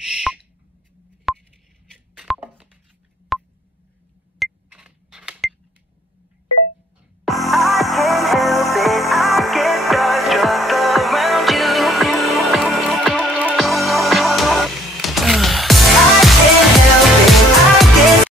Shh.